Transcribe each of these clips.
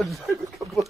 안 살면 뭐.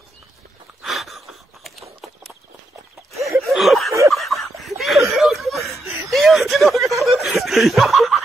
이거 웃기다. 이거 웃기다.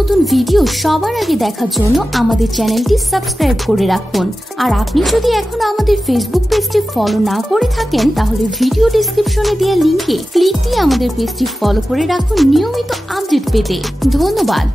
নতুন ভিডিও সবার আগে দেখার জন্য আমাদের চ্যানেলটি সাবস্ক্রাইব করে রাখুন। আর আপনি যদি এখনও আমাদের ফেসবুক পেজটি ফলো না করে থাকেন, তাহলে ভিডিও ডিসক্রিপশনে দেওয়া লিঙ্কে ক্লিক দিয়ে আমাদের পেজটি ফলো করে রাখুন নিয়মিত আপডেট পেতে। ধন্যবাদ।